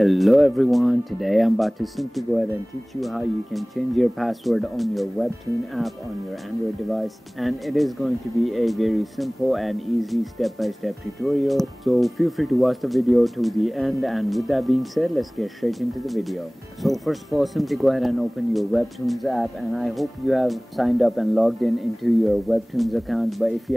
Hello everyone, today I'm about to simply go ahead and teach you how you can change your password on your Webtoon app on your Android device and it is going to be a very simple and easy step-by-step -step tutorial so feel free to watch the video to the end and with that being said let's get straight into the video. So first of all simply go ahead and open your Webtoons app and I hope you have signed up and logged in into your Webtoons account but if you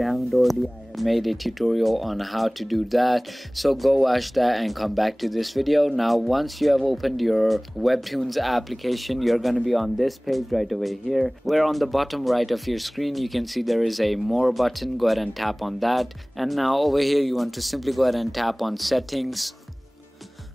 haven't already I made a tutorial on how to do that. So go watch that and come back to this video. Now once you have opened your webtoons application you're going to be on this page right over here. Where on the bottom right of your screen you can see there is a more button. Go ahead and tap on that. And now over here you want to simply go ahead and tap on settings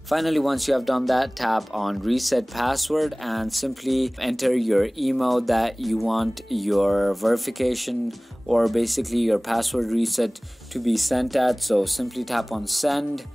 Finally, once you have done that, tap on reset password and simply enter your email that you want your verification or basically your password reset to be sent at. So simply tap on send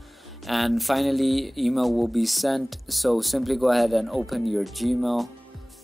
and finally email will be sent. So simply go ahead and open your Gmail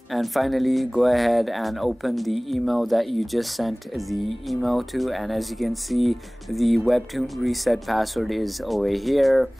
and finally go ahead and open the email that you just sent the email to and as you can see the webtoon reset password is over here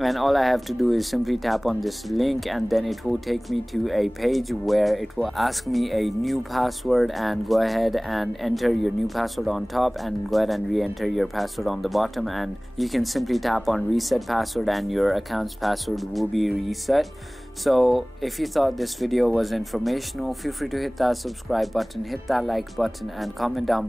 and all I have to do is simply tap on this link and then it will take me to a page where it will ask me a new password and go ahead and enter your new password on top and go ahead and re-enter your password on the bottom. And you can simply tap on reset password and your account's password will be reset. So if you thought this video was informational feel free to hit that subscribe button hit that like button and comment down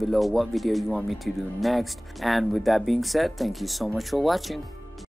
below what video you want me to do next. And with that being said thank you so much for watching